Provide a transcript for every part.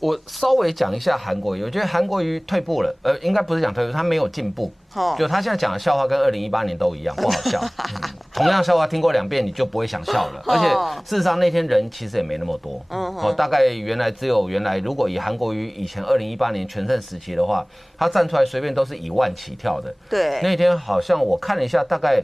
我稍微讲一下韩国瑜，我觉得韩国瑜退步了，呃，应该不是讲退步，他没有进步。哦就他现在讲的笑话跟二零一八年都一样，不好笑。嗯同样笑话听过两遍，你就不会想笑了。而且事实上那天人其实也没那么多，哦，大概原来只有原来如果以韩国瑜以前二零一八年全盛时期的话，他站出来随便都是一万起跳的。对，那天好像我看了一下，大概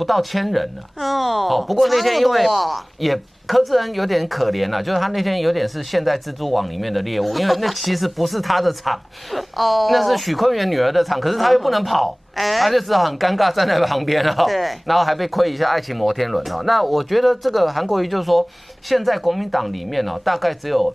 不到千人了。哦哦，不过那天因为也柯志恩有点可怜了，就是他那天有点是现在蜘蛛网里面的猎物，因为那其实不是他的场，哦那是许坤元女儿的场，可是他又不能跑，哎他就只好很尴尬站在旁边了，对然后还被亏一下爱情摩天轮哦。那我觉得这个韩国瑜就是说，现在国民党里面哦，大概只有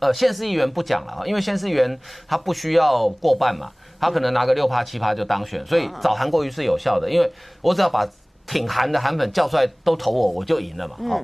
呃县市议员不讲了啊，因为县市议员他不需要过半嘛，他可能拿个六趴七趴就当选，所以找韩国瑜是有效的，因为我只要把挺韩的韩粉叫出来都投我，我就赢了嘛。哦，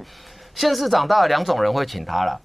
县市长大概两种人会请他了。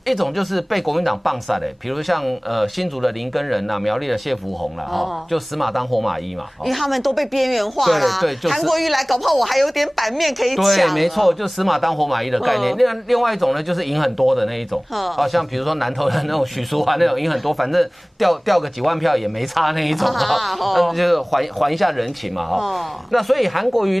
一种就是被国民党棒杀的，比如像呃新竹的林根仁呐、苗栗的谢福洪啦，哦哦，就死马当活马医嘛，哦因为他们都被边缘化了。对对就是韩国瑜来，搞不好我还有点版面可以抢。对，没错，。就死马当活马医的概念嗯。另另外一种呢，就是赢很多的那一种，嗯好像比如说南投的那种许淑华那种赢很多，反正掉掉个几万票也没差那一种，啊哦 那就是还还一下人情嘛，哦哈。那所以韩国瑜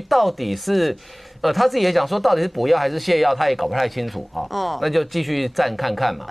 到底是？呃，他自己也讲说，到底是补药还是泻药，他也搞不太清楚啊。哦。那就继续站看看嘛。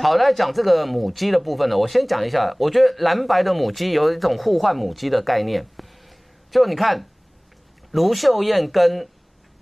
好，来讲这个母鸡的部分呢，我先讲一下，我觉得蓝白的母鸡有一种互换母鸡的概念，就你看卢秀燕跟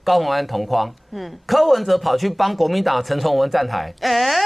高虹安同框，嗯，柯文哲跑去帮国民党的陈崇文站台，哎，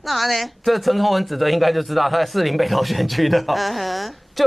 那呢？这陈崇文指的应该就知道他在士林北投选区的。哦，嗯哼，就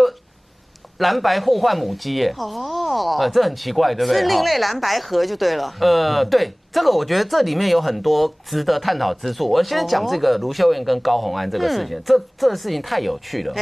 蓝白互换母鸡耶，呃，哦，这很奇怪，对不对？是另哈类蓝白盒就对了。呃，对，这个我觉得这里面有很多值得探讨之处。我先讲这个卢秀燕跟高虹安这个事情，这这个事情太有趣了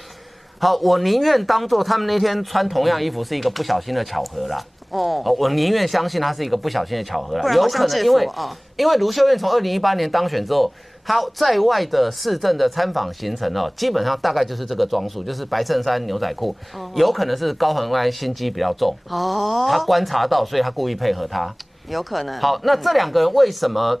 好，我宁愿当做他们那天穿同样衣服是一个不小心的巧合啦。哦，哦，我宁愿相信它是一个不小心的巧合啦。不然好像制服因为哦因为卢秀燕从二零一八年当选之后，她在外的市政的参访行程哦，基本上大概就是这个装束，就是白衬衫、牛仔裤，有可能是高虹安心机比较重哦，他哦，观察到，所以他故意配合他。有可能。好，那这两个人为什么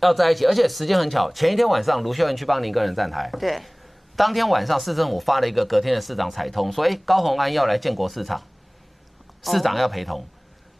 要在一起？而且时间很巧，前一天晚上卢秀燕去帮林根人站台，对，当天晚上市政府发了一个隔天的市长彩通，说，哎、高虹安要来建国市场，市长要陪同。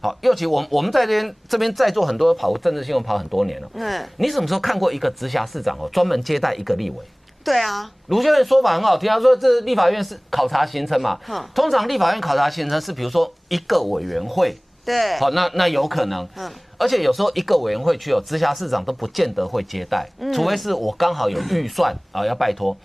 好，尤其我我们在这边这边在座很多跑政治新闻跑很多年了，嗯，你什么时候看过一个直辖市长哦专门接待一个立委？对啊，卢秀燕说法很好听，他说这立法院是考察行程嘛。嗯，通常立法院考察行程是比如说一个委员会，对，好，那那有可能，嗯。而且有时候一个委员会去哦，直辖市长都不见得会接待，嗯。除非是我刚好有预算啊要拜托。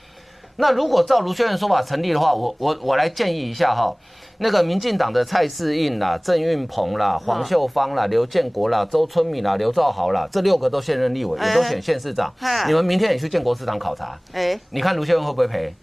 那如果照卢秀燕说法成立的话，我我我来建议一下哈，那个民进党的蔡世应啦、郑运鹏啦、黄秀芳啦、刘建国啦、周春米啦、刘兆豪啦，这六个都现任立委，也都选县市长。哎。你们明天也去建国市场考察，哎，你看卢秀燕会不会赔？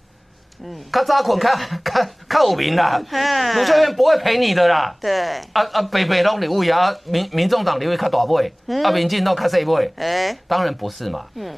嗯，看扎捆看看看有名啦，嗯卢秀燕不会赔你的啦。对，啊啊，北北拢立委啊，民民众党立委较大尾，啊，民进党较细尾，哎，当然不是嘛。嗯。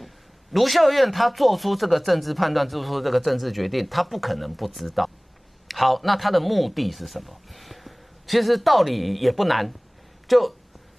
卢秀燕她做出这个政治判断，做出这个政治决定，她不可能不知道。好，那他的目的是什么？其实道理也不难，就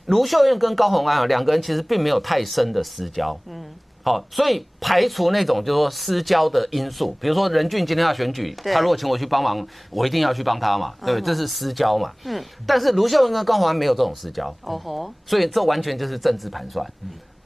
卢秀燕跟高虹安啊，两个人其实并没有太深的私交。嗯。好，所以排除那种就是说私交的因素，比如说任俊今天要选举，他如果请我去帮忙，我一定要去帮他嘛，对不对？这是私交嘛。嗯，但是卢秀燕跟高虹安没有这种私交，哦吼，所以这完全就是政治盘算。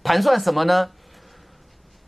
盘算什么呢？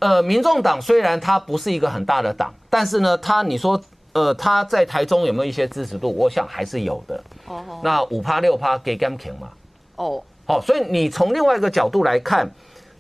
呃，民众党虽然它不是一个很大的党，但是呢，它你说呃，他在台中有没有一些支持度？我想还是有的。哦吼，那五趴六趴给 Gam 嘛，哦，好、所以你从另外一个角度来看，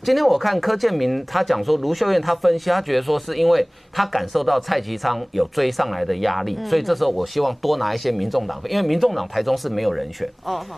今天我看柯建明他讲说，卢秀燕他分析，他觉得说是因为他感受到蔡其昌有追上来的压力，所以这时候我希望多拿一些民众党，因为民众党台中是没有人选。哦吼，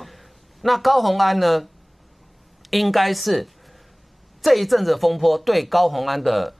那高虹安呢，应该是这一阵子风波对高虹安的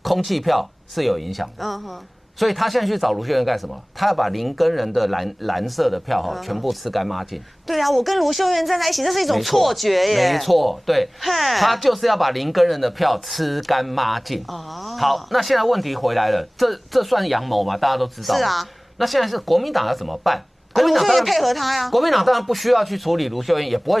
空气票是有影响的，嗯哼，所以他现在去找卢秀燕干什么？他要把林根人的蓝蓝色的票哈全部吃干抹净。对啊，我跟卢秀燕站在一起，这是一种没错错觉耶。没，错，对，他就是要把林根人的票吃干抹净。哦，好，那现在问题回来了，这这算阳谋吗？大家都知道。是啊。那现在是国民党要怎么办？国民党当然配合他呀。国民党当然不需要去处理卢秀燕，也不会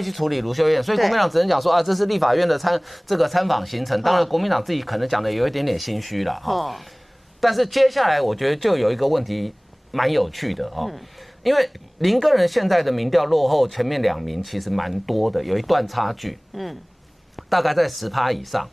去处理卢秀燕，所以对国民党只能讲说啊，这是立法院的参这个参访行程。当然，嗯国民党自己可能讲的有一点点心虚了哈。哦，但是接下来我觉得就有一个问题蛮有趣的哦，因为林根人现在的民调落后前面两名其实蛮多的，有一段差距，嗯，大概在十趴以上。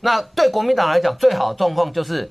那对国民党来讲，最好的状况就是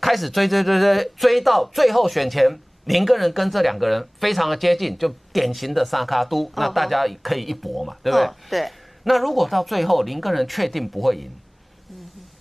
开始追追追追追到最后选前，林根人跟这两个人非常的接近，就典型的萨卡都，那大家可以一搏嘛，对不对哦？对，那如果到最后林根人确定不会赢，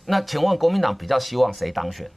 那请问国民党比较希望谁当选？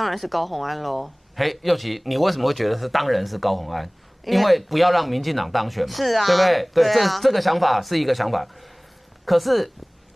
当然是高虹安喽。嘿，右奇，你为什么会觉得是当然是高虹安？因为不要让民进党当选嘛，是啊对不对？对，对啊这这个想法是一个想法。可是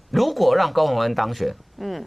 如果让高虹安当选，嗯，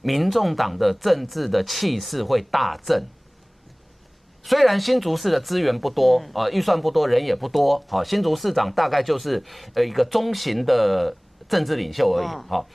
民众党的政治的气势会大振。虽然新竹市的资源不多，嗯呃，预算不多，人也不多，好，新竹市长大概就是呃一个中型的政治领袖而已，嗯好。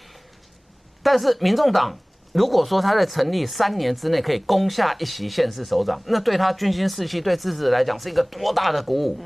但是民众党如果说他在成立三年之内可以攻下一席县市首长，那对他军心士气、对支持者来讲是一个多大的鼓舞。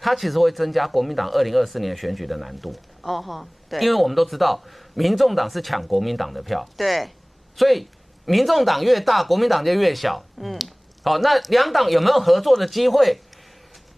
他其实会增加国民党二零二四年选举的难度，哦哈，对，因为我们都知道，民众党是抢国民党的票，对，所以民众党越大，国民党就越小。嗯，好，那两党有没有合作的机会？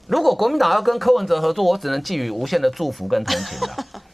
如果国民党要跟柯文哲合作，我只能寄予无限的祝福跟同情了。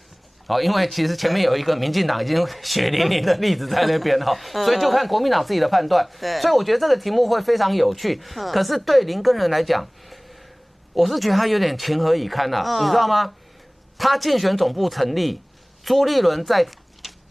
好，因为其实前面有一个民进党已经 血淋淋的例子在那边哈，所以就看国民党自己的判断。对所以我觉得这个题目会非常有趣。嗯可是对林根人来讲，我是觉得他有点情何以堪呐、嗯你知道吗？他竞选总部成立，朱立伦在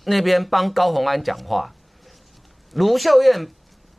那边帮高虹安讲话，卢秀燕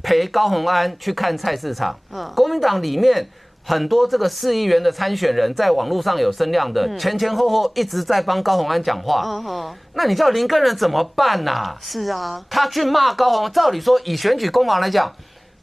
陪高虹安去看菜市场。嗯国民党里面很多这个市议员的参选人，在网络上有声量的，前前后后一直在帮高鸿安讲话。那你叫林根人怎么办呐、是啊，他去骂高鸿，照理说以选举攻防来讲，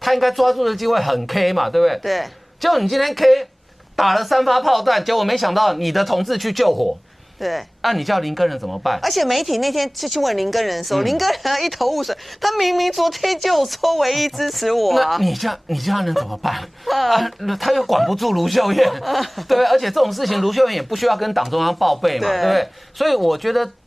他应该抓住的机会很 K 嘛，对不对？对，结果你今天 K 打了三发炮弹，结果没想到你的同志去救火，对。那你叫林根人怎么办？而且媒体那天去去问林根人的时候，嗯林根人一头雾水，他明明昨天就有说唯一支持我那啊，你叫你叫他能怎么办？啊，他又管不住卢秀燕，对？而且这种事情卢秀燕也不需要跟党中央报备嘛，对对不对？所以我觉得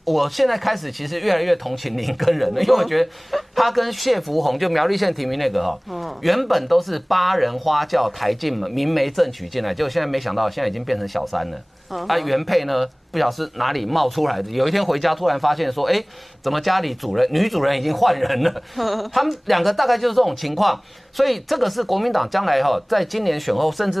我现在开始其实越来越同情林根人了，因为我觉得他跟谢福洪就苗栗县提名那个哈，原本都是八人花轿抬进门，明媒正娶进来，结果现在没想到现在已经变成小三了。啊，原配呢不晓得是哪里冒出来的，有一天回家突然发现说，哎，怎么家里主人女主人已经换人了？他们两个大概就是这种情况，所以这个是国民党将来哈，在今年选后，甚至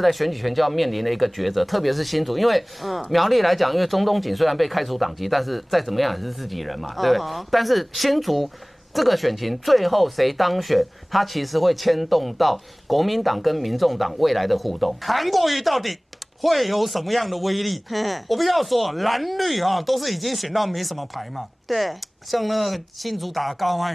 在选举前就要面临的一个抉择，特别是新竹，因为苗栗来讲，因为中东锦虽然被开除党籍，但是再怎么样也是自己人嘛，对不对？但是新竹。这个选情最后谁当选，它其实会牵动到国民党跟民众党未来的互动。韩国瑜到底会有什么样的威力？我必须要说，蓝绿啊都是已经选到没什么牌嘛，对，像那个新竹打高安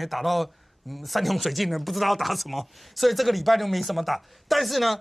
也打到嗯山穷水尽了，不知道打什么，所以这个礼拜就没什么打。但是呢，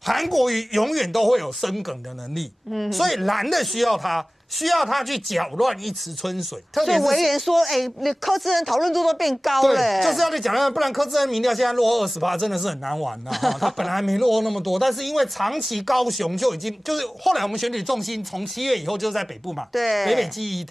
韩国瑜永远都会有生梗的能力，嗯，所以蓝的需要他，需要他去搅乱一池春水，特所以委员说，哎，你柯志恩讨论度都变高了，对，就是要去搅乱，不然柯志恩民调现在落后二十八，真的是很难玩的、哈 他本来没落后那么多，但是因为长期高雄就已经就是后来我们选举重心从七月以后就是在北部嘛，对北北基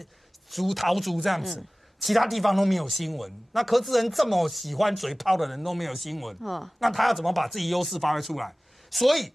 竹桃竹这样子。其他地方都没有新闻，那柯志恩这么喜欢嘴炮的人都没有新闻，嗯那他要怎么把自己优势发挥出来？所以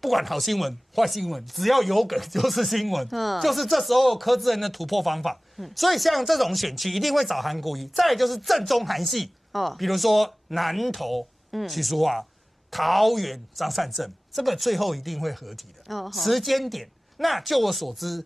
不管好新闻、坏新闻，只要有梗就是新闻，嗯就是这时候柯志恩的突破方法。所以像这种选区一定会找韩国瑜，再来就是正宗韩系，哦比如说南投嗯许淑华、桃园张善政，这个最后一定会合体的。哦好时间点，那就我所知，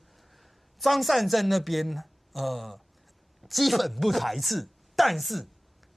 张善政那边呃基本不排斥，但是。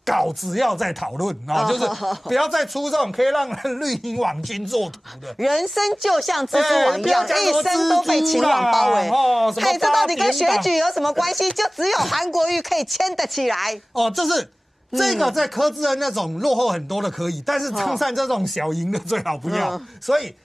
稿子要再讨论啊，就是不要再出这种可以让人绿营网军做图的。人生就像蜘蛛网一样，一生都被情网包围蜘蛛啦哦。什么嘿，这到底跟选举有什么关系？就只有韩国瑜可以牵得起来。哦，就是这个在柯志恩那种落后很多的可以，但是张善这种小赢的最好不要。嗯所以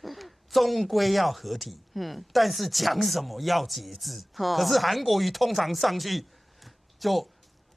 终归要合体，嗯，但是讲什么要节制。哦可是韩国瑜通常上去就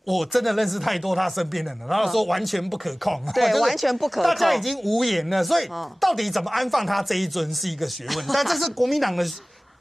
我真的认识太多他身边的人了，然后说完全不可控，对就是 完全不可控。大家已经无言了，所以嗯。到底怎么安放他这一尊是一个学问，但这是国民党的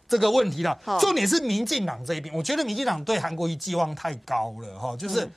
这个问题了。重点是民进党这一边，我觉得民进党对韩国瑜寄望太高了哈，就是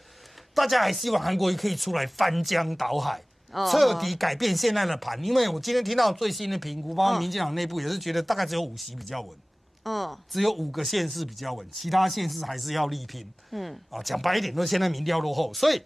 大家还希望韩国瑜可以出来翻江倒海。哦彻底改变现在的盘，因为我今天听到最新的评估，包括民进党内部也是觉得大概只有五席比较稳。嗯只有五个县市比较稳，其他县市还是要力拼。嗯，啊，讲白一点，都现在民调落后，所以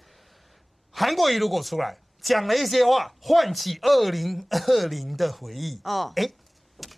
韩国瑜如果出来讲了一些话，唤起二零二零的回忆，哦哎，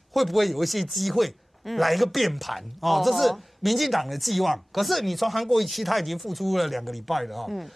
会不会有一些机会来一个变盘？哦哦，这是民进党的寄望。可是你从韩国瑜去，他已经付出了两个礼拜了哈。嗯。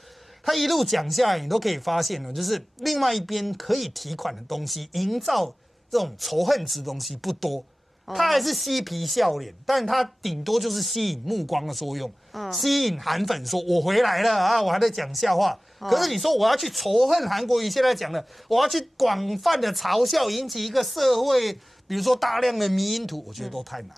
他一路讲下来，你都可以发现呢，就是另外一边可以提款的东西，营造这种仇恨值的东西不多。他还是嬉皮笑脸，但他顶多就是吸引目光的作用，吸引韩粉说“我回来了啊，我还在讲笑话”。可是你说我要去仇恨韩国瑜，现在讲的，我要去广泛的嘲笑，引起一个社会，比如说大量的迷因图，我觉得都太难。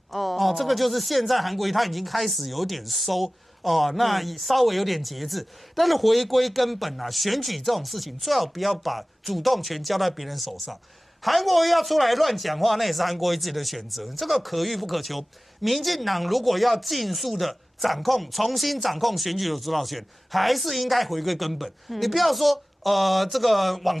哦哦，这个就是现在韩国瑜他已经开始有点收哦，那稍微有点节制，但是回归根本啊，选举这种事情最好不要把主动权交在别人手上。韩国瑜要出来乱讲话，那也是韩国瑜自己的选择，这个可遇不可求。民进党如果要尽速的掌控、重新掌控选举的主导权，还是应该回归根本。你不要说。呃，这个网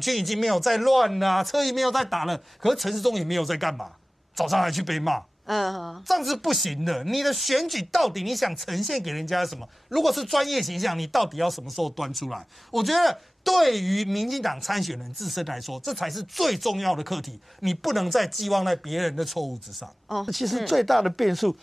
军已经没有在乱啦、侧翼没有在打了，可是陈时中也没有在干嘛，早上还去被骂，嗯这样是不行的。你的选举到底你想呈现给人家什么？如果是专业形象，你到底要什么时候端出来？我觉得对于民进党参选人自身来说，这才是最重要的课题。你不能再寄望在别人的错误之上。哦其实最大的变数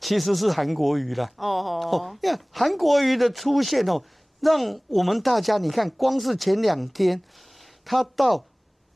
其实是韩国瑜啦。哦哦哦，因为韩国瑜的出现哦，让我们大家你看，光是前两天他到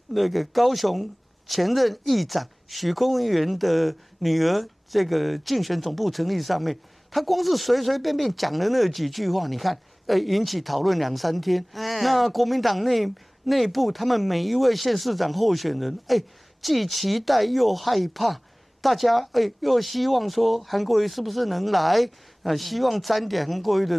那个高雄前任议长许公元的女儿这个竞选总部成立上面，他光是随随便便讲的那几句话，你看，呃，引起讨论两三天。哎那国民党内内部，他们每一位县市长候选人，哎，既期待又害怕。大家哎，又希望说韩国瑜是不是能来？呃，希望沾点韩国瑜的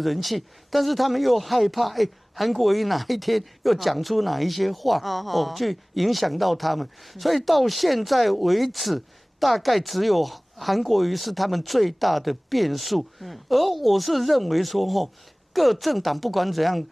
人气，但是他们又害怕哎，韩国瑜哪一天又讲出哪一些话哦去影响到他们。所以到现在为止，大概只有韩国瑜是他们最大的变数。而我是认为说，吼，各政党不管怎样，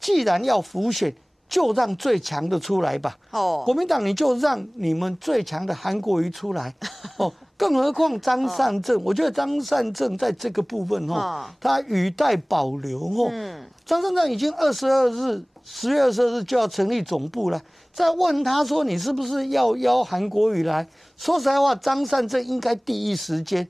既然要浮选，就让最强的出来吧。哦国民党你就让你们最强的韩国瑜出来，哦，更何况张善政，我觉得张善政在这个部分哦哦，他语带保留哦。嗯张善政已经二十二日，十月二十二日就要成立总部了。再问他说你是不是要邀韩国瑜来？说实在话，张善政应该第一时间，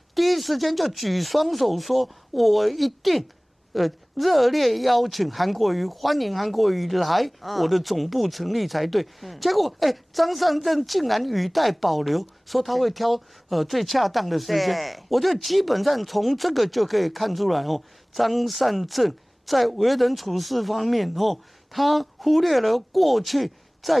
第一时间就举双手说，我一定。呃，热烈邀请韩国瑜，欢迎韩国瑜来我的总部成立才对。结果，哎，张善政竟然语带保留，说他会挑呃最恰当的时对间。我觉得基本上从这个就可以看出来哦，张善政在为人处事方面哦，他忽略了过去在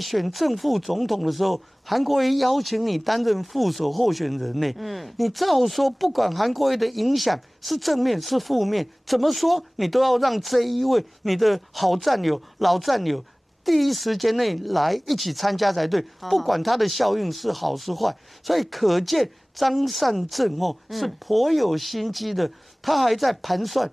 选正副总统的时候，韩国瑜邀请你担任副手候选人呢。嗯，你照说，不管韩国瑜的影响是正面是负面，怎么说你都要让这一位你的好战友、老战友。第一时间内来一起参加才对，不管他的效应是好是坏，所以可见张善政哦是颇有心机的，他还在盘算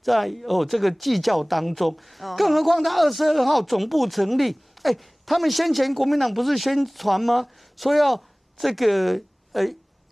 在哦这个计较当中，更何况他二十二号总部成立，哎，他们先前国民党不是宣传吗？说要这个呃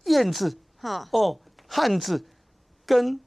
燕子哈哦汉字跟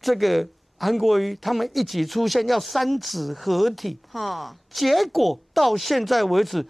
这个韩国瑜他们一起出现，要三子合体。哈结果到现在为止，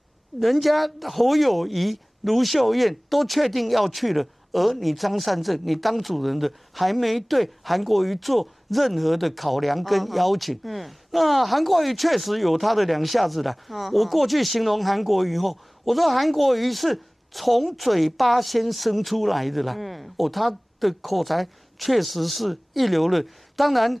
人家侯友谊、卢秀燕都确定要去了，而你张善政，你当主人的还没对韩国瑜做任何的考量跟邀请。嗯，那韩国瑜确实有他的两下子的。我过去形容韩国瑜后，我说韩国瑜是从嘴巴先生出来的啦。嗯，哦，他的口才确实是一流的。当然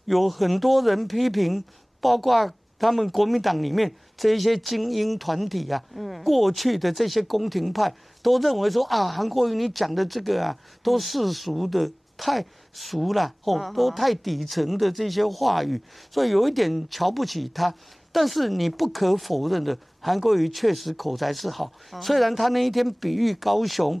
有很多人批评，包括他们国民党里面这一些精英团体啊，过去的这些宫廷派都认为说啊，韩国瑜你讲的这个啊，都世俗的太俗了，哦，都太底层的这些话语，所以有一点瞧不起他。但是你不可否认的，韩国瑜确实口才是好，虽然他那一天比喻高雄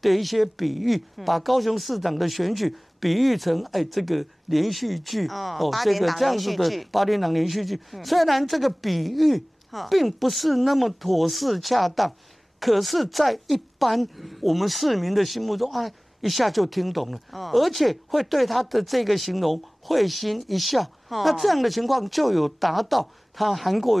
的一些比喻，把高雄市长的选举比喻成哎这个连续剧哦这个这样子的八点档连续剧，虽然这个比喻并不是那么妥适恰当，可是，在一般我们市民的心目中，哎，一下就听懂了，而且会对他的这个形容会心一笑。那这样的情况就有达到他韩国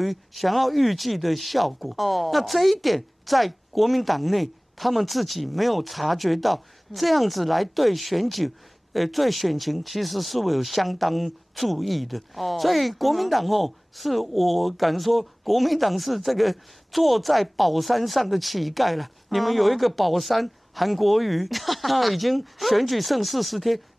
瑜想要预计的效果。哦那这一点在国民党内，他们自己没有察觉到，这样子来对选举，呃，对选情其实是会有相当注意的。哦所以国民党哦，是我敢说，国民党是这个坐在宝山上的乞丐了。你们有一个宝山。韩国瑜，那已经选举剩四十天，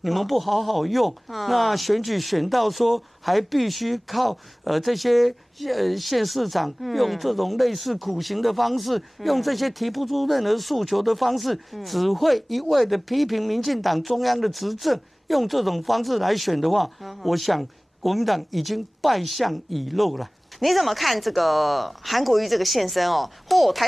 你们不好好用，那选举选到说还必须靠呃这些呃县市长用这种类似苦行的方式，用这些提不出任何诉求的方式，只会一味的批评民进党中央的执政，用这种方式来选的话，我想国民党已经败相已露了。你怎么看这个韩国瑜这个现身哦？嚯、台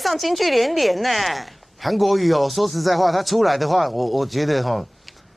上金句连连呢。韩国瑜哦，说实在话，他出来的话，我我觉得哈，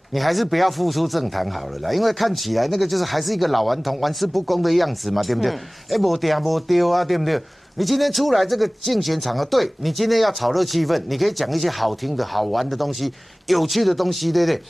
你还是不要复出政坛好了啦，因为看起来那个就是还是一个老顽童、玩世不恭的样子嘛，对不对？哎、无定无丢啊，对不对？你今天出来这个竞选场合，对你今天要炒热气氛，你可以讲一些好听的、好玩的东西、有趣的东西，对不对？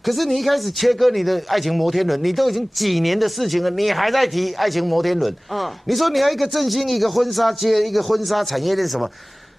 可是你一开始切割你的爱情摩天轮，你都已经几年的事情了，你还在提爱情摩天轮？嗯，你说你要一个振兴一个婚纱街、一个婚纱产业链什么？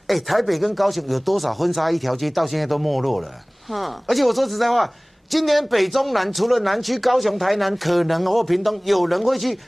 哎、台北跟高雄有多少婚纱一条街到现在都没落了？嗯，而且我说实在话，今年北中南除了南区高雄、台南可能或屏东有人会去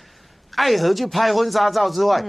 爱河去拍婚纱照之外，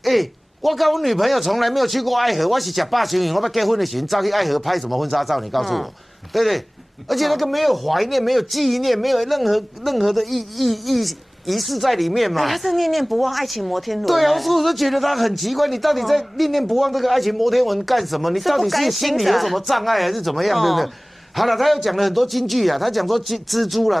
哎、我跟我女朋友从来没有去过爱河，我是假霸行营，我要结婚的时候照去爱河拍什么婚纱照？你告诉我，对不对？而且那个没有怀念、没有纪念、没有任何任何的意意意仪式在里面嘛。哎，他是念念不忘爱情摩天轮。对啊，哎所以我就觉得他很奇怪，你到底在念念不忘这个爱情摩天轮干什么？你到底是心里有什么障碍还是怎么样，对不对哦？好了，他又讲了很多金句啊，他讲说蜘蜘蛛了，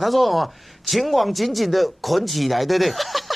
他说什么情网紧紧的捆起来，对不对？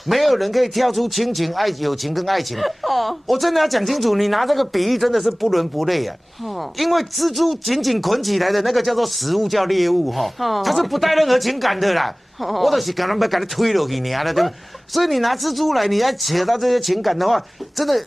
没有人可以跳出亲情、爱、友情跟爱情。哦，我真的要讲清楚，你拿这个比喻真的是不伦不类啊。哦，因为蜘蛛紧紧捆起来的那个叫做食物，叫猎物哈，它是不带任何情感的啦。我都是赶快把它推落去你啊了，对不对？所以你拿蜘蛛来，你要扯到这些情感的话，真的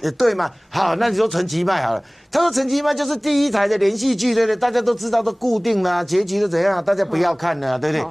也对吗？好，那你说陈其迈好了，他说陈其迈就是第一台的连续剧，对不对？大家都知道都固定了、结局都怎样，大家不要看了、对不对？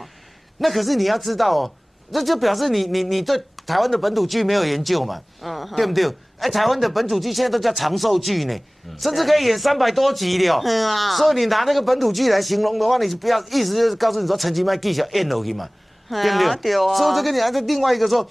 那可是你要知道哦，这就表示你你你对台湾的本土剧没有研究嘛，嗯对不对？哎，台湾的本土剧现在都叫长寿剧呢，甚至可以演三百多集的哦。嗯啊所以你拿那个本土剧来形容的话，你不要意思就是告诉你说陈其迈技巧演落去嘛，对不对？对啊所以我就跟你还是另外一个说，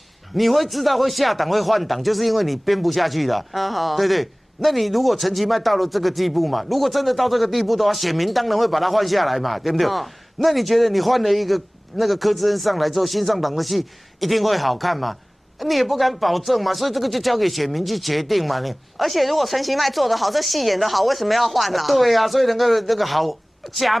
你会知道会下档会换档，就是因为你编不下去了，嗯好对不对？那你如果陈其迈到了这个地步嘛，如果真的到这个地步的话，选民当然会把他换下来嘛，对不对？嗯那你觉得你换了一个那个柯志恩上来之后，新上档的戏一定会好看嘛？你也不敢保证嘛，所以这个就交给选民去决定嘛，你。而且如果陈其迈做得好，这戏演得好，为什么要换呢？对呀、所以那个那个好家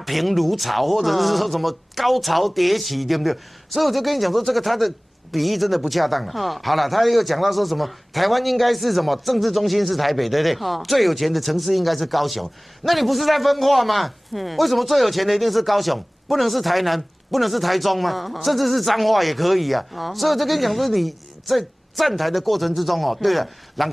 贫如潮，或者是说什么高潮迭起，对不对？所以我就跟你讲说，这个他的比喻真的不恰当了。嗯好了，他又讲到说什么台湾应该是什么政治中心是台北，对不对嗯？最有钱的城市应该是高雄，那你不是在分化吗？为什么最有钱的一定是高雄，不能是台南，不能是台中吗？甚至是彰化也可以啊。所以我就跟你讲说你在。站台的过程之中哦，对了，人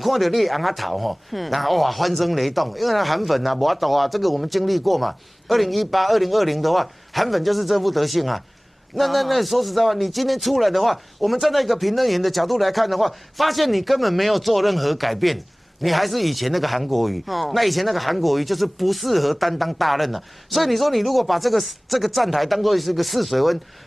看到你昂阿桃哈，然后哇欢声雷动，因为那韩粉啊、摩斗啊，这个我们经历过嘛。二零一八、二零二零的话，韩粉就是这副德性啊。那那那说实在话，你今天出来的话，我们站在一个评论员的角度来看的话，发现你根本没有做任何改变，你还是以前那个韩国瑜。那以前那个韩国瑜就是不适合担当大任了、所以你说你如果把这个这个站台当做是个试水温，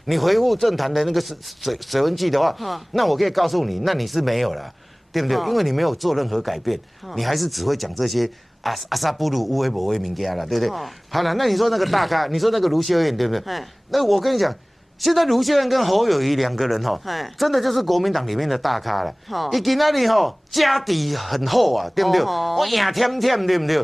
你回复政坛的那个水水水温计的话，那我可以告诉你，那你是没有了，对不对？因为你没有做任何改变，你还是只会讲这些。阿阿萨布鲁乌威博威名家了，对不对？好了，那你说那个大咖，你说那个卢秀燕，对不对嗯？那我跟你讲，现在卢秀燕跟侯友谊两个人哈嗯，真的就是国民党里面的大咖了哦。一今那里哈家底很厚啊，对不对？哦我牙甜甜，对不对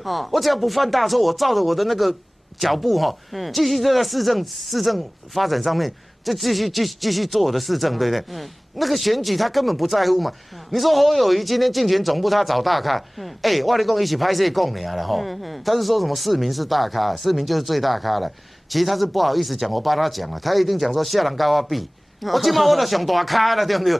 哦？我只要不犯大错，我照着我的那个脚步哈，继续就在市政市政发展上面，就继续继续继续做我的市政，对不对？嗯。那个选举他根本不在乎嘛。你说侯友谊今天竞选总部他找大咖，哎，外力共一起拍摄共你了哈。他是说什么市民是大咖，市民就是最大咖了。其实他是不好意思讲，我帮他讲了，他一定讲说下人高我比，我今晚我都想大咖了，对不对？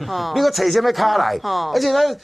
你个扯什么咖来？而且他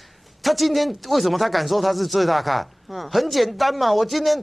他今天为什么他敢说他是最大咖？很简单嘛，我今天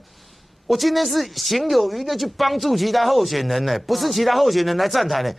我今天是行有余力去帮助其他候选人呢，不是其他候选人来站台呢。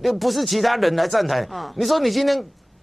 又不是其他人来站台，你说你今天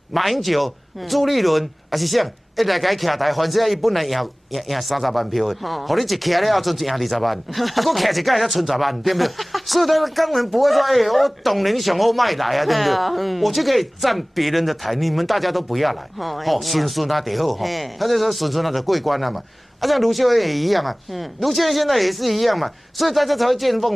马英九、朱立伦还是像一来改徛台，反正伊本来赢赢赢三十万票，好你一徛了后，阵赢二十万，啊，佫徛一届才存十万，对不对？所以他根本不会说，哎，我懂你想我卖来啊，对不对？我就可以占别人的台，你们大家都不要来，哦，顺顺他，得后哈，他就说顺顺啊，就过关了嘛。啊，像卢秀燕也一样啊，嗯，卢秀燕现在也是一样嘛，所以大家才会见缝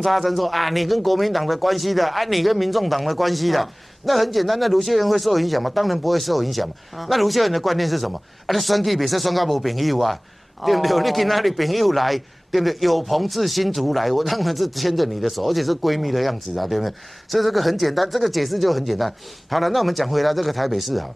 插针说啊，你跟国民党的关系的，啊，你跟民众党的关系的，那很简单，那卢秀燕会受影响吗？当然不会受影响嘛。那卢秀燕的观念是什么？啊，你选举比说选到无朋友啊，对不对？你跟哪里朋友来，对不对？有朋自新竹来，我当然是牵着你的手，而且是闺蜜的样子啊，对不对？所以这个很简单，这个解释就很简单。好了，那我们讲回来这个台北市哈，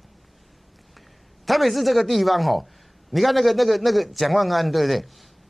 台北市这个地方哈。你看那个、那个、那个蒋万安，对不对？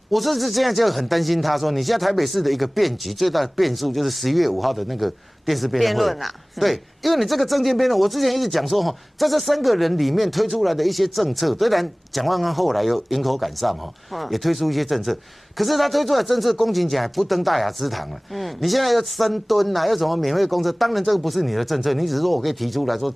我这是现在就很担心，他说你现在台北市的一个变局最大的变数就是十一月五号的那个电视辩论啊。对，因为你这个政见辩论，我之前一直讲说哈，在这三个人里面推出来的一些政策，虽然蒋万安后来又迎头赶上哈，也推出一些政策，可是他推出来政策，公勤奖还不登大雅之堂了。嗯，你现在要深蹲呐，要什么免费公车？当然这个不是你的政策，你只是说我可以提出来说。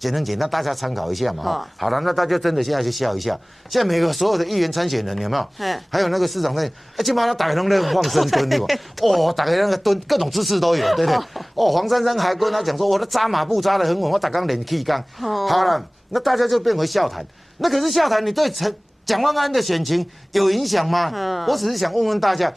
简单简单，大家参考一下嘛。好了，那大家真的现在去笑一下。现在每个所有的议员参选人有没有？嗯。还有那个市长在，哎，起码他打开那个放深蹲对吧？哦，打开那个蹲，各种姿势都有，对不对？哦，黄珊珊还跟他讲说，我的扎马步扎的很稳，我打刚连气刚。好了，那大家就变回笑谈。那可是笑谈，你对陈蒋万安的选情有影响吗？嗯。我只是想问问大家。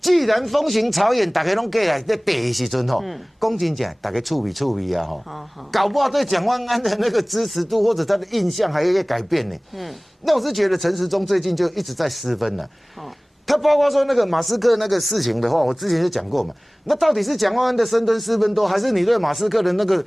既然风行草偃，大家拢过来在地的时阵吼，讲真正，大家触鼻触鼻啊吼，搞不好对蒋万安的那个支持度或者他的印象还有一个改变呢。嗯，那我是觉得陈时中最近就一直在失分了。哦，他包括说那个马斯克那个事情的话，我之前就讲过嘛。那到底是蒋万安的深蹲失分多，还是你对马斯克的那个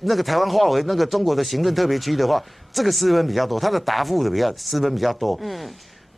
那个台湾化为那个中国的行政特别区的话，这个失分比较多，他的答复的比较失分比较多。嗯，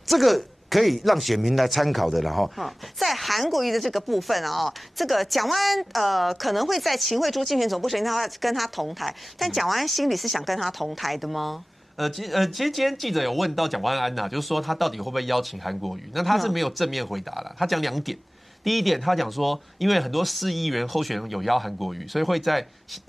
这个。可以让选民来参考的了哈。在韩国瑜的这个部分啊，这个蒋万安呃可能会在秦惠珠竞选总部时他跟他同台，但蒋万安心里是想跟他同台的吗？呃，其呃其实今天记者有问到蒋万安呐，就是说他到底会不会邀请韩国瑜？那他是没有正面回答了，他讲两点。第一点，他讲说，因为很多市议员候选人有邀韩国瑜，所以会在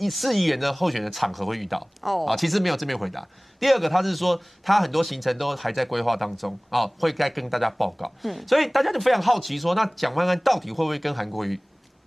市议员的候选的场合会遇到。哦，啊，其实没有正面回答。第二个，他是说他很多行程都还在规划当中啊，会再跟大家报告。嗯，所以大家就非常好奇说，那蒋万安到底会不会跟韩国瑜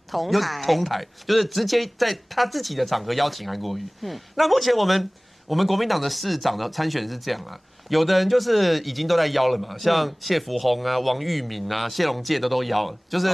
同台？同台就是直接在他自己的场合邀请韩国瑜。嗯，那目前我们我们国民党的市长的参选是这样啊，有的人就是已经都在邀了嘛，像谢福洪啊、王玉敏啊、谢龙介都都邀了，就是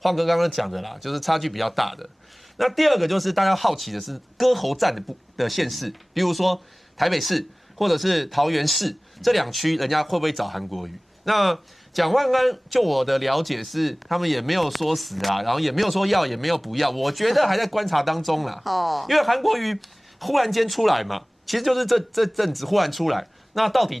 晃哥刚刚讲的啦，就是差距比较大的。那第二个就是大家好奇的是歌喉战的不的县市，比如说。台北市或者是桃园市这两区，人家会不会找韩国瑜？那蒋万安就我的了解是，他们也没有说死啊，然后也没有说要，也没有不要，我觉得还在观察当中啦。哦，因为韩国瑜忽然间出来嘛，其实就是这这阵子忽然出来，那到底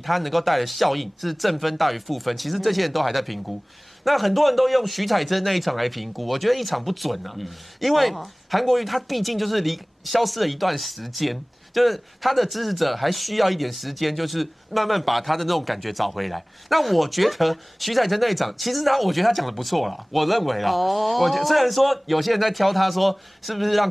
它能够带来的效应是正分大于负分？其实这些人都还在评估。那很多人都用徐彩珍那一场来评估，我觉得一场不准啊，因为韩国瑜他毕竟就是离消失了一段时间。就是他的支持者还需要一点时间，就是慢慢把他的那种感觉找回来。那我觉得徐彩珍那一场，其实他我觉得他讲的不错啦，我认为啦。哦。我虽然说有些人在挑他说是不是让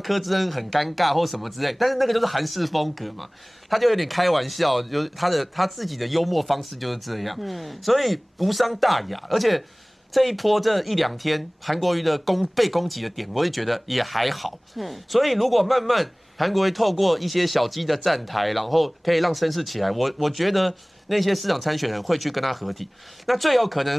柯志恩很尴尬或什么之类，但是那个就是韩式风格嘛，他就有点开玩笑，就是他的他自己的幽默方式就是这样。嗯。所以无伤大雅，而且这一波这一两天韩国瑜的攻被攻击的点，我也觉得也还好。嗯。所以如果慢慢。韩国瑜透过一些小鸡的站台，然后可以让声势起来。我我觉得那些市长参选人会去跟他合体。那最有可能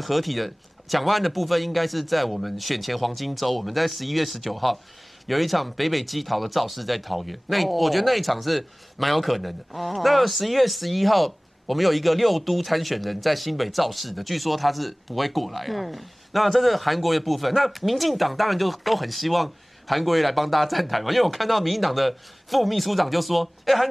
合体的蒋万安的部分，应该是在我们选前黄金周，我们在十一月十九号有一场北北基桃的造势在桃园。那我觉得那一场是蛮有可能的。那十一月十一号，我们有一个六都参选人在新北造势的，据说他是不会过来啊。那这是韩国瑜的部分。那民进党当然就都很希望韩国瑜来帮大家站台嘛，因为我看到民进党的副秘书长就说，哎，韩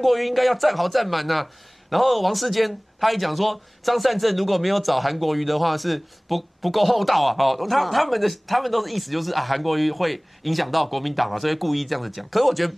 国瑜应该要站好站满呐。然后王世坚他一讲说，张善政如果没有找韩国瑜的话，是不不够厚道啊。哦，他他们的他们都是意思就是啊，韩国瑜会影响到国民党啊，所以故意这样子讲。可是我觉得。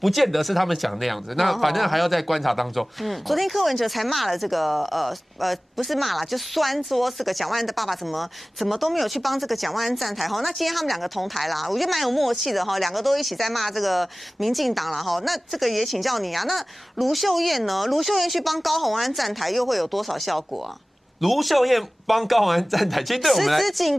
不见得是他们想那样子，那反正还要在观察当中。嗯，昨天柯文哲才骂了这个呃呃，不是骂了，就酸说这个蒋万安的爸爸怎么怎么都没有去帮这个蒋万安站台哈。那今天他们两个同台啦，我觉得蛮有默契的哈，两个都一起在骂这个民进党了哈。那这个也请教你啊，那卢秀燕呢？卢秀燕去帮高虹安站台，又会有多少效果啊？卢秀燕帮高虹安站台，其实对我们十指紧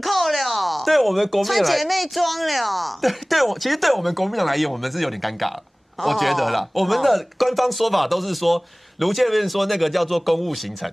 扣了，对我们国民穿姐妹装了，对对我其实对我们国民党来言，我们是有点尴尬了。我觉得啦，我们的官方说法都是说，卢建院说那个叫做公务行程，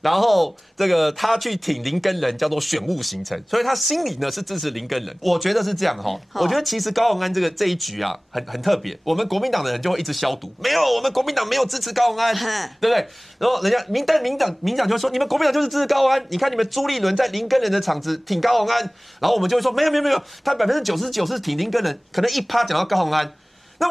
然后这个他去挺林根人叫做选务行程，所以他心里呢是支持林根人。我觉得是这样哈，我觉得其实高鸿安这个这一局啊，很很特别。我们国民党的人就会一直消毒，没有，我们国民党没有支持高鸿安，对不对？然后人家民但民党民党就会说，你们国民党就是支持高鸿安。你看你们朱立伦在林根人的场子挺高鸿安，然后我们就会说，没有没有没有，他百分之九十九是挺林根人，可能一趴讲到高鸿安。那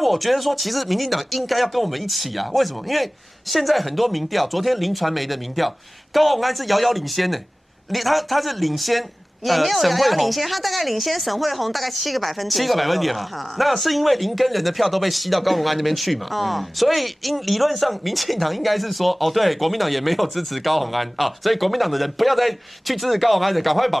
我觉得说，其实民进党应该要跟我们一起啊？为什么？因为现在很多民调，昨天林传媒的民调，高鸿安是遥遥领先呢。你他他是领先，也没有遥遥领先，他大概领先沈惠宏大概七个百分点，七个百分点嘛。那是因为林根人的票都被吸到高鸿安那边去嘛。哦。所以应理论上，民进党应该是说，哦，对，国民党也没有支持高鸿安啊，所以国民党的人不要再去支持高鸿安的，赶快把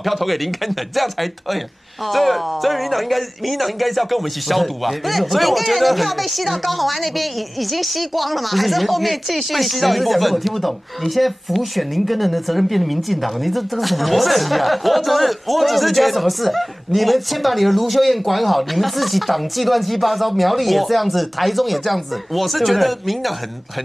票投给林根人，这样才对。所以，所以民进党应该，民进党应该是要跟我们一起消毒吧？不是，所以我觉得票被吸到高鸿安那边已已经吸光了嘛？还是后面继续吸到一部分？我听不懂。你现在浮选林根人的责任变成民进党，你这这个什么逻辑啊？我只是，我只是觉得什么事？你们先把你的卢秀燕管好，你们自己党纪乱七八糟，苗栗也这样子，台中也这样子。我是觉得民党很很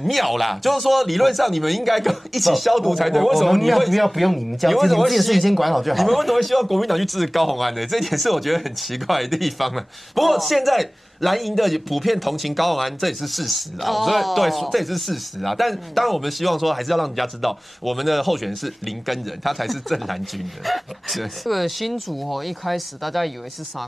妙啦，就是说理论上你们应该跟一起消毒才对。为什么你会不要不用你们教？你为什么自己事情先管好就好？你们为什么会希望国民党去支持高鸿安呢？这一点是我觉得很。奇怪的地方了。不过现在蓝营的普遍同情高永安，这也是事实啊。所以对，这也是事实啊。但当然，我们希望说，还是要让人家知道，我们的候选人是林根人，他才是正蓝军的。这个新竹哦，一开始大家以为是沙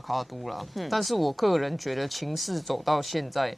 卡都啦，但是我个人觉得情势走到现在，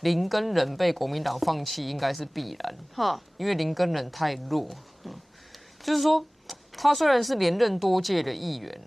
林根人被国民党放弃应该是必然。哈，因为林根人太弱。就是说，他虽然是连任多届的议员。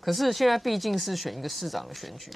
可是现在毕竟是选一个市长的选举，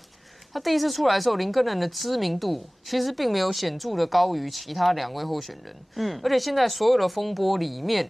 他第一次出来的时候，林根人的知名度其实并没有显著的高于其他两位候选人。嗯，而且现在所有的风波里面，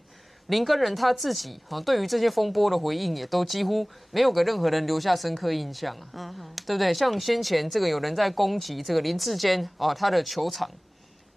林根人他自己啊，对于这些风波的回应也都几乎没有给任何人留下深刻印象啊。嗯哼，对不对？像先前这个有人在攻击这个林志坚啊，他的球场，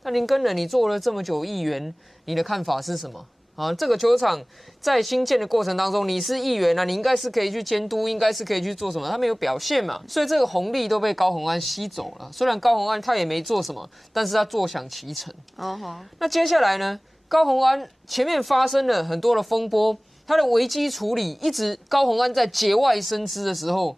那林根人你做了这么久议员，你的看法是什么？啊，这个球场在新建的过程当中，你是议员啊，你应该是可以去监督，应该是可以去做什么？他没有表现嘛，所以这个红利都被高鸿安吸走了。虽然高鸿安他也没做什么，但是他坐享其成。哦那接下来呢？高鸿安前面发生了很多的风波，他的危机处理一直高鸿安在节外生枝的时候，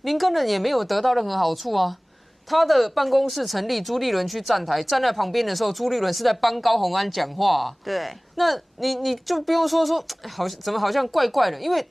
林根人也没有得到任何好处啊。他的办公室成立，朱立伦去站台，站在旁边的时候，朱立伦是在帮高鸿安讲话。对，那你你就不用说说，好像怎么好像怪怪的，因为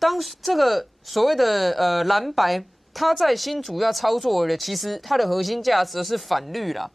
当这个所谓的呃蓝白，他在新主要操作的，其实它的核心价值是反绿啦，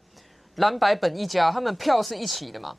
蓝白本一家，他们票是一起的嘛。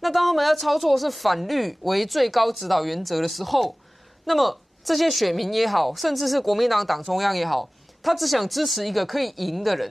那当他们要操作是反绿为最高指导原则的时候，那么这些选民也好，甚至是国民党党中央也好。他只想支持一个可以赢的人，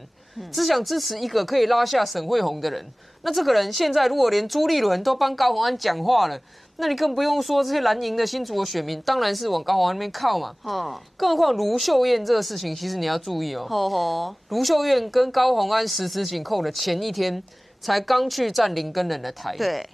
只想支持一个可以拉下沈惠宏的人。那这个人现在如果连朱立伦都帮高鸿安讲话了，那你更不用说这些蓝营的新竹的选民，当然是往高鸿安那边靠嘛。哦。更何况卢秀燕这个事情，其实你要注意哦。哦卢秀燕跟高鸿安十指紧扣的前一天，才刚去占林根人的台。对。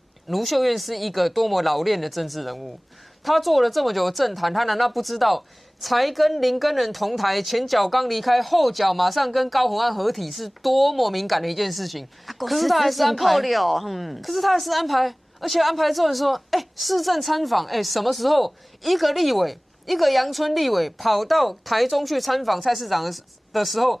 卢秀燕是一个多么老练的政治人物，他做了这么久的政坛，他难道不知道？才跟林根人同台，前脚刚离开，后脚马上跟高鸿安合体，是多么敏感的一件事情。可是他还是安排，嗯，可是他还是安排，而且安排之后说，哎，市政参访，哎，什么时候一个立委，一个阳春立委跑到台中去参访蔡市长的的时候，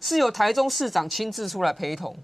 是由台中市长亲自出来陪同。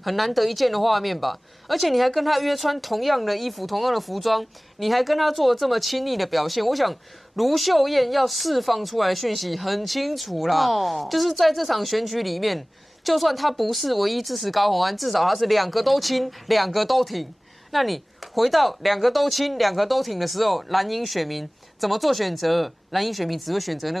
很难得一见的画面吧。而且你还跟他约穿同样的衣服、同样的服装，你还跟他做这么亲密的表现，我想卢秀燕要释放出来讯息很清楚啦，哦就是在这场选举里面，就算他不是唯一支持高虹安，至少他是两个都亲，两个都挺。那你回到两个都亲、两个都挺的时候，蓝营选民怎么做选择？蓝营选民只会选择那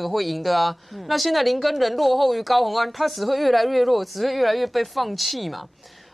个会赢的啊。那现在林根人落后于高虹安，他只会越来越弱，只会越来越被放弃嘛。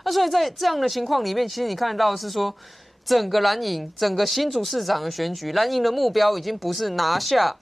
那所以在这样的情况里面，其实你看得到的是说，整个蓝营、整个新竹市长的选举，蓝营的目标已经不是拿下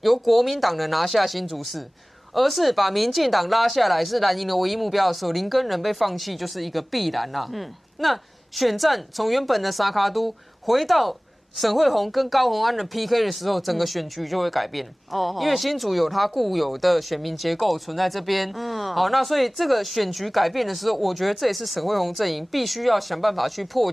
由国民党的拿下新竹市，而是把民进党拉下来是蓝营的唯一目标的时候，林根人被放弃就是一个必然啦、嗯，那选战从原本的沙卡都回到沈惠宏跟高鸿安的 PK 的时候，整个选局就会改变。哦因为新竹有它固有的选民结构存在这边，嗯，好，那所以这个选局改变的时候，我觉得这也是沈惠宏阵营必须要想办法去破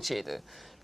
解的，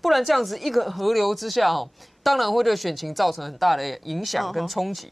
不然这样子一个河流之下，哦，当然会对选情造成很大的影响跟冲击。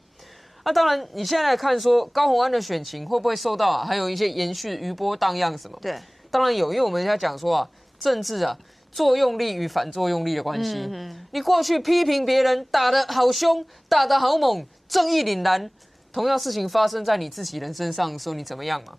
那当然，你现在来看说高虹安的选情会不会受到啊，还有一些延续余波荡漾什么？对，当然有，因为我们现在讲说啊，政治啊，作用力与反作用力的关系。你过去批评别人打得好凶，打得好猛，正义凛然，同样事情发生在你自己人身上的时候，你怎么样嘛？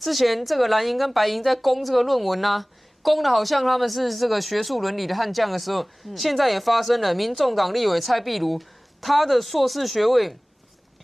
之前这个蓝营跟白营在攻这个论文呐、攻的好像他们是这个学术伦理的悍将的时候，现在也发生了，民众党立委蔡壁如，他的硕士学位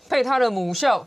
被他的母校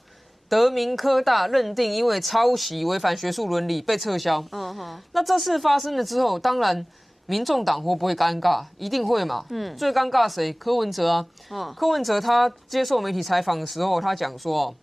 德明科大认定因为抄袭违反学术伦理被撤销。嗯哼，那这事发生了之后，当然民众党会不会尴尬？一定会嘛。嗯，最尴尬谁？柯文哲啊。嗯柯文哲他接受媒体采访的时候，他讲说，哦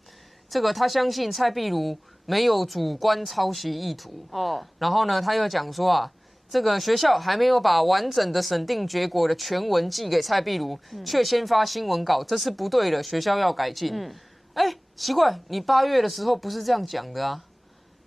这个他相信蔡壁如没有主观抄袭意图。哦，然后呢，他又讲说啊，这个学校还没有把完整的审定结果的全文寄给蔡壁如，却先发新闻稿，这是不对的，学校要改进。哎、奇怪，你八月的时候不是这样讲的啊？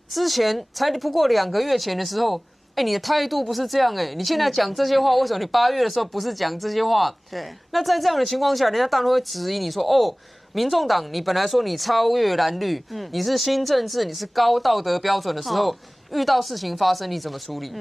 之前才不过两个月前的时候，哎、你的态度不是这样哎、你现在讲这些话，为什么你八月的时候不是讲这些话？对，那在这样的情况下，人家当然会质疑你说，哦，民众党你本来说你超越蓝绿，你是新政治，你是高道德标准的时候，遇到事情发生你怎么处理？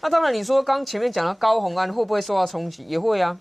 那当然，你说刚前面讲到高虹安会不会受到冲击，也会啊。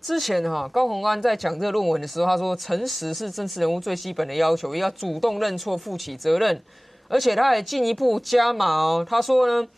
之前哈、高虹安在讲这个论文的时候，他说诚实是政治人物最基本的要求，也要主动认错、负起责任，而且他还进一步加码哦，他说呢，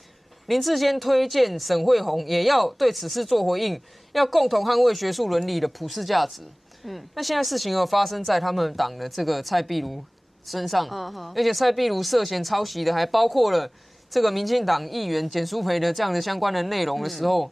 林志坚推荐沈惠宏也要对此事做回应，要共同捍卫学术伦理的普世价值。嗯，那现在事情有发生在他们党的这个蔡壁如身上，而且蔡壁如涉嫌抄袭的还包括了这个民进党议员简淑培的这样的相关的内容的时候，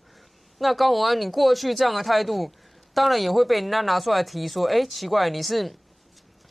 那高鸿安你过去这样的态度，当然也会被人家拿出来提说，哎，奇怪，你是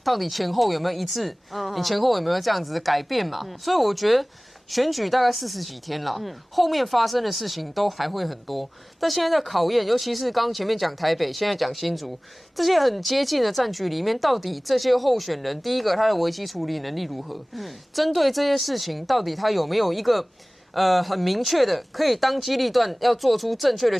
到底前后有没有一致？你前后有没有这样子的改变嘛？所以我觉得选举大概四十几天了，后面发生的事情都还会很多。但现在在考验，尤其是刚刚前面讲台北，现在讲新竹，这些很接近的战局里面，到底这些候选人，第一个他的危机处理能力如何？嗯，针对这些事情，到底他有没有一个？呃，很明确的，可以当机立断，要做出正确的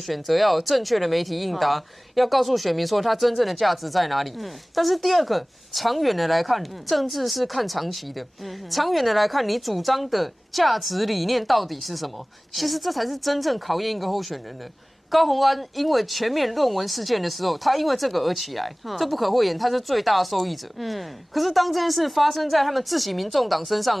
选择，要有正确的媒体应答，要告诉选民说他真正的价值在哪里。嗯但是第二个，长远的来看，政治是看长期的。嗯长远的来看，你主张的价值理念到底是什么？其实这才是真正考验一个候选人的。高虹安因为前面论文事件的时候，他因为这个而起来，这不可讳言，他是最大的受益者。嗯，可是当这件事发生在他们自己民众党身上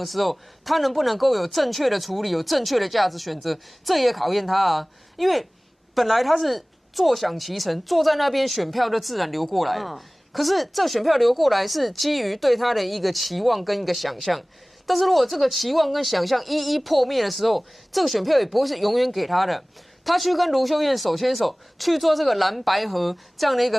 的时候，他能不能够有正确的处理，有正确的价值选择，这也考验他啊。因为本来他是坐享其成，坐在那边选票就自然流过来了。可是这选票流过来是基于对他的一个期望跟一个想象。但是如果这个期望跟想象一一破灭的时候，这个选票也不会是永远给他的。他去跟卢秀燕手牵手去做这个蓝白河这样的一个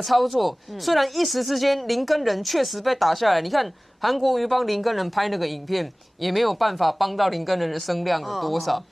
操作，虽然一时之间林根人确实被打下来，你看韩国瑜帮林根人拍那个影片，也没有办法帮到林根人的声量有多少。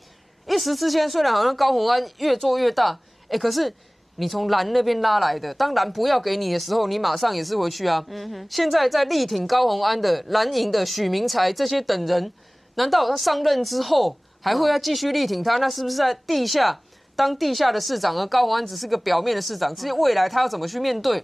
一时之间，虽然好像高虹安越做越大，哎，可是你从蓝那边拉来的，当蓝不要给你的时候，你马上也是回去啊。现在在力挺高虹安的蓝营的许明才这些等人，难道他上任之后还会要继续力挺他？那是不是在地下？当地下的市长，而高虹安只是个表面的市长，这些未来他要怎么去面对？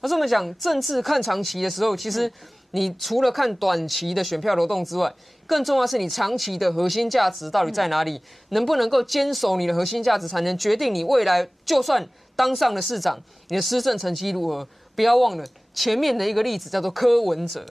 而是我们讲政治看长期的时候，其实你除了看短期的选票流动之外，更重要是你长期的核心价值到底在哪里，能不能够坚守你的核心价值，才能决定你未来就算当上了市长，你的施政成绩如何。不要忘了前面的一个例子叫做柯文哲，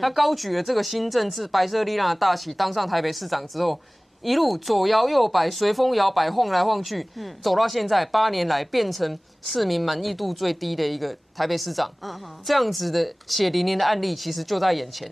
他高举了这个新政治白色力量的大旗，当上台北市长之后。一路左摇右摆，随风摇摆，晃来晃去，嗯，走到现在八年来，变成市民满意度最低的一个台北市长。嗯哼，这样子的血淋淋的案例，其实就在眼前。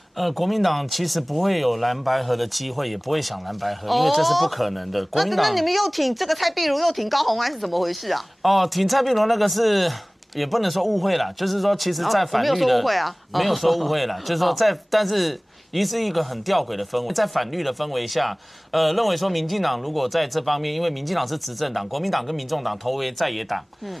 呃，国民党其实不会有蓝白河的机会，也不会想蓝白河，因为这是不可能的。国民党，那你们又挺这个蔡壁如，又挺高虹安，是怎么回事啊？哦，挺蔡壁如那个是也不能说误会了，就是说，其实在反绿的没有说误会啊，没有说误会了，就是说在，但是。一是一个很吊诡的氛围，在反绿的氛围下，呃，认为说民进党如果在这方面，因为民进党是执政党，国民党跟民众党投为在野党，嗯，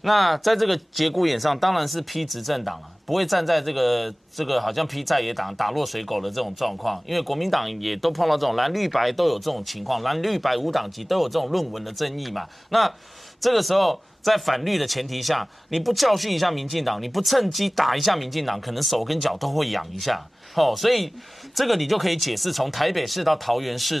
那在这个节骨眼上，当然是批执政党了，不会站在这个这个好像批在野党打落水狗的这种状况，因为国民党也都碰到这种蓝绿白都有这种情况，蓝绿白五党籍都有这种论文的争议嘛，那这个时候在反绿的前提下，你不教训一下民进党，你不趁机打一下民进党，可能手跟脚都会痒一下。哦，所以这个你就可以解释，从台北市到桃园市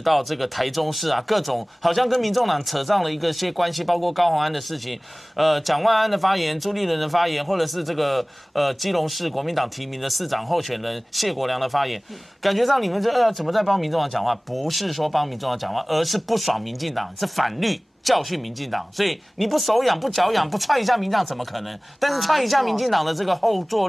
到这个台中市啊，各种好像跟民众党扯上了一个些关系，包括高鸿安的事情，呃，蒋万安的发言，朱立伦的发言，或者是这个呃基隆市国民党提名的市长候选人谢国良的发言，感觉上你们这呃怎么在帮民众党讲话？不是说帮民众党讲话，而是不爽民进党，是反绿。教训民进党，所以你不手痒不脚痒不踹一下民进党怎么可能？但是踹一下民进党的这个后坐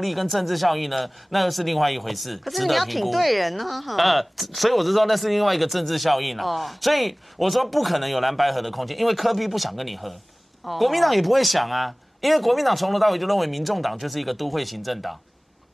力跟政治效益呢，那又是另外一回事。可是你要挺对人呢，呃，所以我是说那是另外一个政治效应了。所以我说不可能有蓝白合的空间，因为柯比不想跟你合，国民党也不会想啊，因为国民党从头到尾就认为民众党就是一个都会行政党。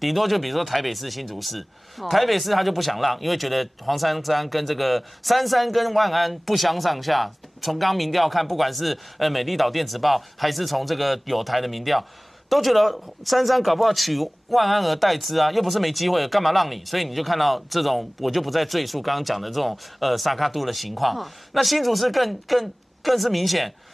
顶多就比如说台北市、新竹市，台北市他就不想让，因为觉得黄珊珊跟这个珊珊跟万安不相上下。从刚民调看，不管是呃美丽岛电子报，还是从这个有台的民调，都觉得珊珊搞不好取万安而代之啊，又不是没机会，干嘛让你？所以你就看到这种，我就不再赘述刚刚讲的这种呃萨卡度的情况。那新竹市更更更是明显，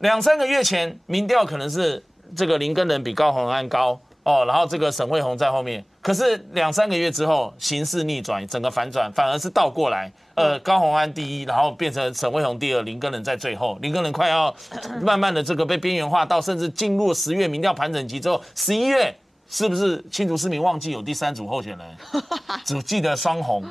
两三个月前民调可能是这个林根人比高鸿安高。哦，然后这个沈惠宏在后面，可是两三个月之后，形势逆转，整个反转，反而是倒过来，呃，高鸿安第一，然后变成沈惠宏第二，林根人在最后，林根人快要慢慢的这个被边缘化，到甚至进入十月民调盘整期之后，十一月是不是新竹市民忘记有第三组候选人，只记得双红，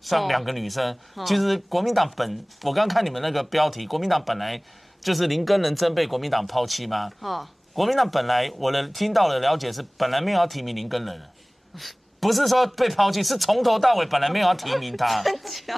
双两个女生，其实国民党本，我刚看你们那个标题，国民党本来就是林根人真被国民党抛弃吗？国民党本来我的听到的了解是，本来没有要提名林根人，不是说被抛弃，是从头到尾本来没有要提名他。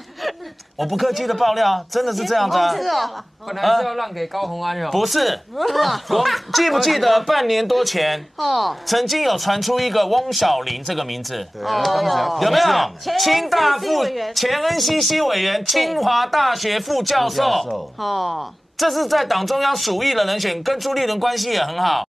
我不客气的爆料，真的是这样子啊！本来是要让给高鸿安哟。不是，我记不记得半年多前，哦，曾经有传出一个翁小玲这个名字，有没有？清大副前 NCC 委员，清华大学副教授，哦。这是在党中央属意的人选，跟朱立伦关系也很好。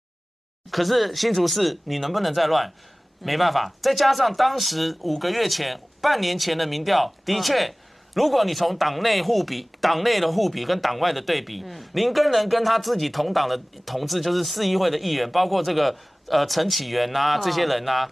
可是新竹市你能不能再乱？没办法。再加上当时五个月前、半年前的民调，的确，如果你从党内互比、党内的互比跟党外的对比，林根人跟他自己同党的同志，就是市议会的议员，包括这个呃陈启源呐这些人呐，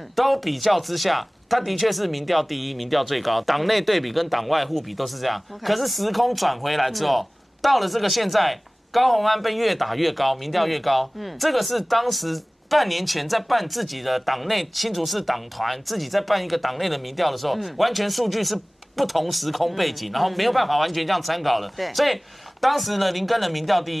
都比较之下，他的确是民调第一，民调最高。党内对比跟党外互比都是这样。可是时空转回来之后。到了这个现在，高鸿安被越打越高，民调越高。嗯，这个是当时半年前在办自己的党内新竹市党团，自己在办一个党内的民调的时候，完全数据是不同时空背景，然后没有办法完全这样参考了。对，所以当时呢，林根的民调第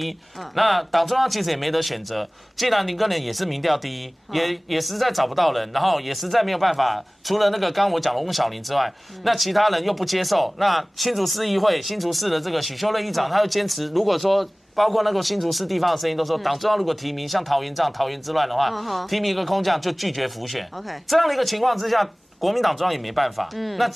一，那党中央其实也没得选择。既然林根人也是民调第一，也也实在找不到人，然后也实在没有办法，除了那个刚刚我讲的翁小玲之外，那其他人又不接受。那新竹市议会新竹市的这个许秀乐议长，他又坚持，如果说包括那个新竹市地方的声音都说，党中央如果提名像桃园这样桃园之乱的话，提名一个空降就拒绝浮选。OK，这样的一个情况之下，国民党中央也没办法。嗯，那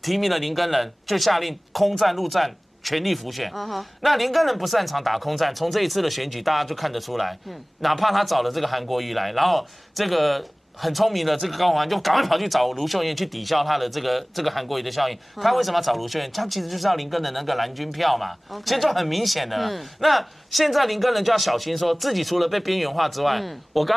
提名了林根人，就下令空战陆战。全力浮选，那林根人不擅长打空战，从这一次的选举大家就看得出来。嗯，哪怕他找了这个韩国瑜来，然后这个很聪明的这个高环就赶快跑去找卢秀燕去抵消他的这个这个韩国瑜的效应。他为什么要找卢秀燕？他其实就是要林根的那个蓝军票嘛。其实就很明显的。那现在林根人就要小心，说自己除了被边缘化之外，我刚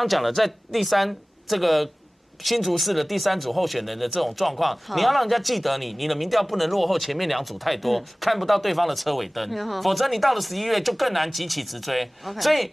刚讲了，在第三这个新竹市的第三组候选人的这种状况，你要让人家记得你，你的民调不能落后前面两组太多，看不到对方的车尾灯，否则你到了十一月就更难急起直追。所以。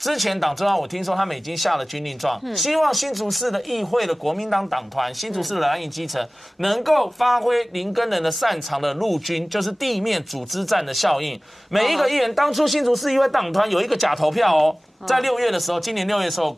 之前党中央，我听说他们已经下了军令状，希望新竹市的议会的国民党党团、新竹市的蓝营基层能够发挥林根人的擅长的陆军，就是地面组织战的效应。每一个议员，当初新竹市议会党团有一个假投票哦，在六月的时候，今年六月的时候，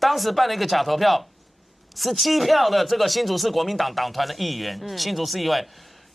当时办了一个假投票，十七票的这个新竹市国民党党团的议员，新竹市议会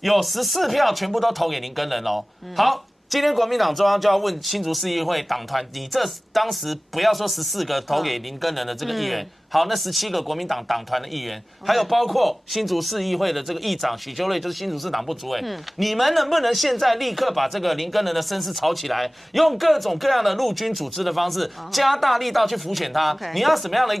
有十四票全部都投给林根人哦。好。今天国民党中央就要问新竹市议会党团，你这当时不要说十四个投给林根人的这个议员，好，那十七个国民党党团的议员，还有包括新竹市议会的这个议长许修睿，就是新竹市党部主委，你们能不能现在立刻把这个林根人的声势炒起来，用各种各样的陆军组织的方式，加大力道去浮选他？你要什么样的一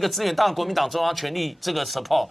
个资源？当然国民党中央全力这个 support。